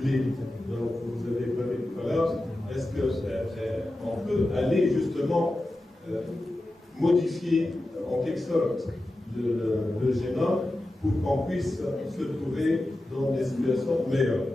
Vous avez parlé tout à est-ce qu'on peut aller justement euh, modifier en quelque sorte le, génome pour qu'on puisse se trouver dans des situations meilleures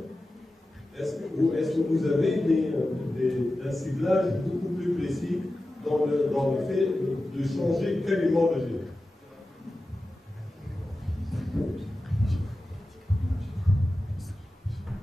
Est-ce que, vous avez des, un ciblage beaucoup plus précis dans le, dans le fait de changer carrément le génome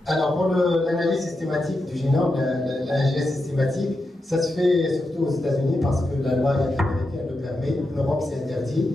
Alors, pour l'analyse systématique du génome, la, systématique, ça se fait surtout aux États-Unis parce que la loi américaine le permet. En Europe, c'est interdit.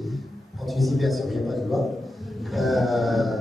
En Tunisie, bien sûr, il n'y a pas de loi. Euh,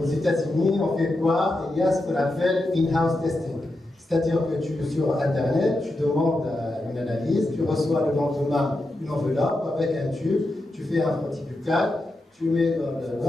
aux États-Unis, on fait quoi? Il y a ce qu'on appelle in-house testing. C'est-à-dire que tu, sur Internet, tu demandes une analyse, tu reçois le lendemain une enveloppe avec un tube, tu fais un buccal, tu mets dans le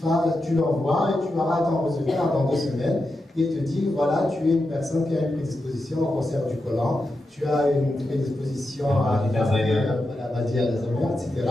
Enfin, tu l'envoies et tu auras ton résultat dans deux semaines et te dit voilà, tu es une personne qui a une prédisposition au cancer du côlon, tu as une prédisposition à, la maladie Alzheimer, etc.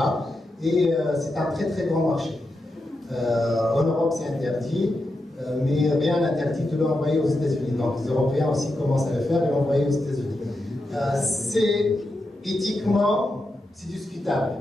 Et euh, c'est un très très grand marché. Euh, en Europe, c'est interdit, euh, mais rien n'interdit de l'envoyer aux États-Unis. Donc les Européens aussi commencent à le faire et l'envoyer aux États-Unis. c'est éthiquement, c'est discutable.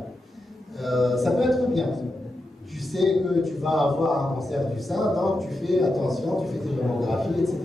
ça peut être bien tu sais que tu vas avoir un cancer du sein, donc tu fais attention, tu fais tes mammographies, etc.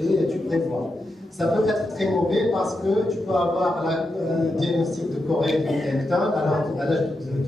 Et tu prévois. Ça peut être très mauvais parce que tu peux avoir un diagnostic de Corée à l'âge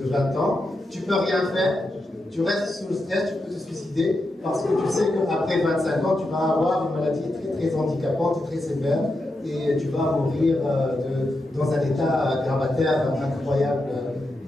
de 20 ans, tu peux rien faire, tu restes sous le stress, tu peux te suicider parce que tu sais qu'après 25 ans, tu vas avoir une maladie très très handicapante et très sévère et tu vas mourir euh, dans un état gravataire incroyable.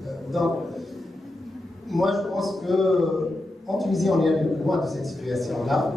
Euh, donc, moi, je pense que en Tunisie, on est allé plus loin de cette situation-là,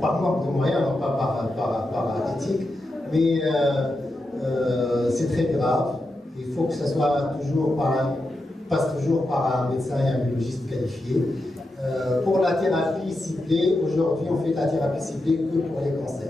par manque de moyens, non pas par, par, par éthique, mais euh, euh, c'est très grave. Il faut que ça soit toujours par passe toujours par un médecin et un biologiste qualifié. Euh, pour la thérapie ciblée, aujourd'hui, on fait la thérapie ciblée que pour les cancers.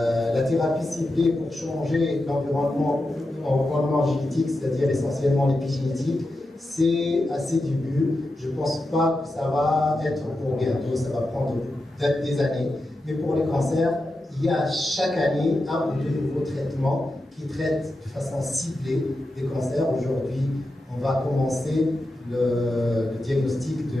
la thérapie ciblée pour changer l'environnement génétique, c'est-à-dire essentiellement l'épigénétique, c'est assez début. Je ne pense pas que ça va être pour bientôt, ça va prendre des années. Mais pour les cancers, il y a chaque année un ou deux nouveaux traitements qui traitent de façon ciblée des cancers. Aujourd'hui, on va commencer le, diagnostic de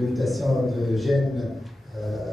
mutation de gènes. Euh,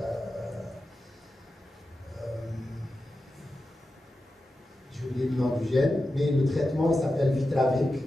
euh, j'ai oublié le nom du gène, mais le traitement s'appelle Vitravic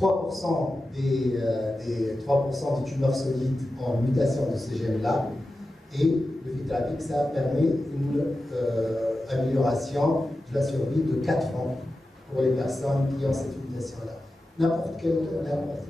3% des, euh, des, 3 des tumeurs solides en mutation de ces gènes-là. Et le Vitravic, ça permet une euh, amélioration de la survie de 4 ans pour les personnes qui ont cette mutation-là. N'importe quelle,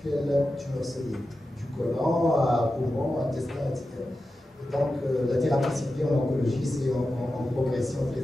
quelle tumeur solide, du côlon à poumon, intestin, etc. donc euh, la thérapie ciblée en oncologie, c'est en, en, progression très.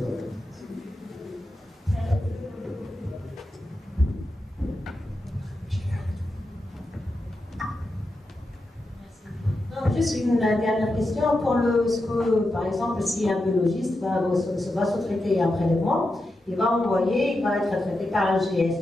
Une dernière question. Pour le, ce que, par exemple, si un biologiste va, va se traiter un prélèvement, il va envoyer, il va être traité par un GS.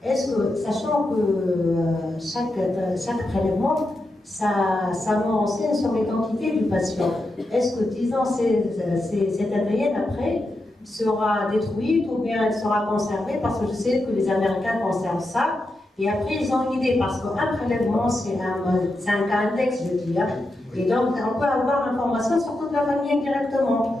Est-ce que, sachant que euh, chaque, chaque prélèvement, ça, ça renseigne sur l'identité du patient, est-ce que, disons, cette ADN après sera détruite ou bien elle sera conservée? Parce que je sais que les Américains conservent ça. Et après, ils ont une idée, parce qu'un prélèvement, c'est un, un index, je dis. Hein. Et donc, on peut avoir l'information sur toute la famille indirectement.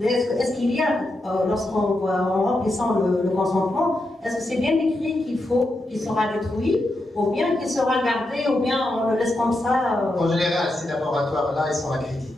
Est-ce qu'il y a, euh, lorsqu'on en remplissant le, consentement, est-ce que c'est bien écrit qu'il faut qu'il sera détruit, ou bien qu'il sera gardé, ou bien on le laisse comme ça euh? En général, ces laboratoires-là, ils sont accrédités.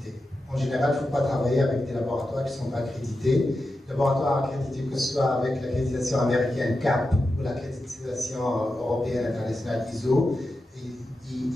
En général, il ne faut pas travailler avec des laboratoires qui ne sont pas accrédités. Laboratoires accrédités, que ce soit avec l'accréditation américaine CAP ou l'accréditation européenne internationale ISO,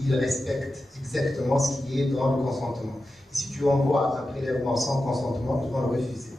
ils respectent exactement ce qui est dans le consentement. Si tu envoies un prélèvement sans consentement, ils vont le refuser.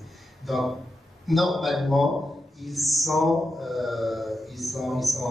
Donc, normalement, ils sont, euh,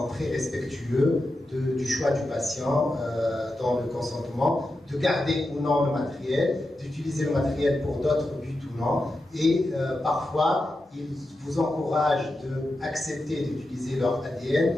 très respectueux du choix du patient euh, dans le consentement, de garder ou non le matériel, d'utiliser le matériel pour d'autres buts ou non. Et euh, parfois, ils vous encouragent d'accepter d'utiliser leur ADN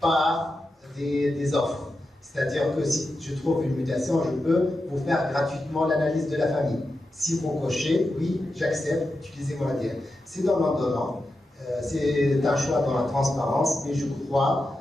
par des, offres. C'est-à-dire que si je trouve une mutation, je peux vous faire gratuitement l'analyse de la famille. Si vous cochez, oui, j'accepte, utilisez mon ADN. C'est dans donnant. Euh, c'est un choix dans la transparence, mais je crois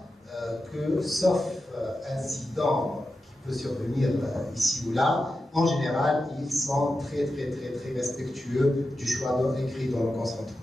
que, sauf euh, incident qui peut survenir ici ou là, en général, ils sont très, très, très, très respectueux du choix écrit dans le consentement.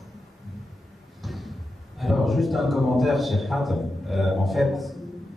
Alors, juste un commentaire, chez Hatem. en fait,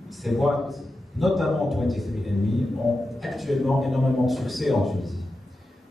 ces boîtes, notamment 23andMe, ont actuellement énormément de succès en Tunisie.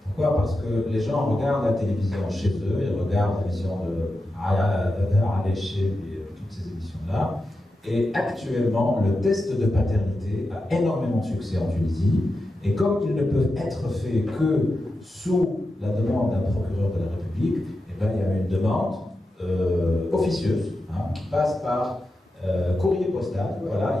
Pourquoi? Parce que les gens regardent la télévision chez eux, ils regardent l'émission de Alèche et toutes ces émissions-là. Et actuellement, le test de paternité a énormément de succès en Tunisie. Et comme ils ne peuvent être faits que sous la demande d'un procureur de la République, eh ben, il y a une demande euh, officieuse hein, qui passe par euh, courrier postal. Voilà.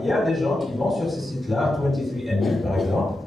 Il y a des gens qui vont sur ces sites-là, 23andMe par exemple.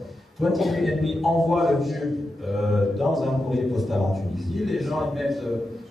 23andMe envoie le tube euh, dans un courrier postal en Tunisie. Les gens ils mettent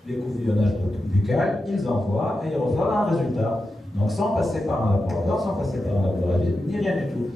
l'écouvillonnage buccal, ils envoient et ils reçoivent un résultat. Donc sans passer par un laboratoire, sans passer par un laboratoire, ni rien du tout.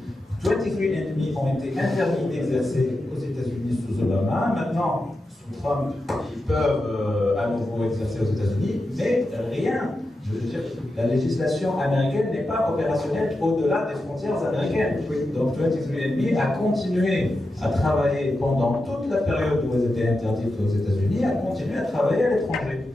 23andMe ont été interdits d'exercer aux États-Unis sous Obama. Maintenant, sous Trump, ils peuvent euh, à nouveau exercer aux États-Unis, mais rien. Je veux dire, la législation américaine n'est pas opérationnelle au-delà des frontières américaines. Donc 23andMe a continué à travailler pendant toute la période où elles étaient interdites aux États-Unis, a continué à travailler à l'étranger.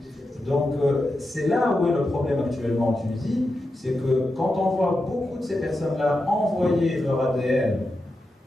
Donc euh, c'est là où est le problème actuellement en Tunisie, c'est que quand on voit beaucoup de ces personnes-là envoyer leur ADN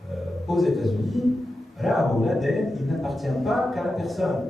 euh, aux États-Unis, là où l'ADN il n'appartient pas qu'à la personne,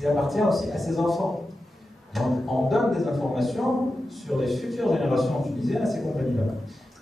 il appartient aussi à ses enfants. Donc on donne des informations sur les futures générations tunisiennes à ces compagnies-là.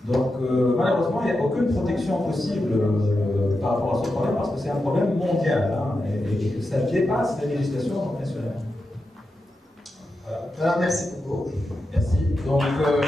Donc euh, malheureusement, il n'y a aucune protection possible par rapport à ce problème parce que c'est un problème mondial hein, et, ça dépasse les législations internationales. Merci beaucoup. Merci. Donc, euh,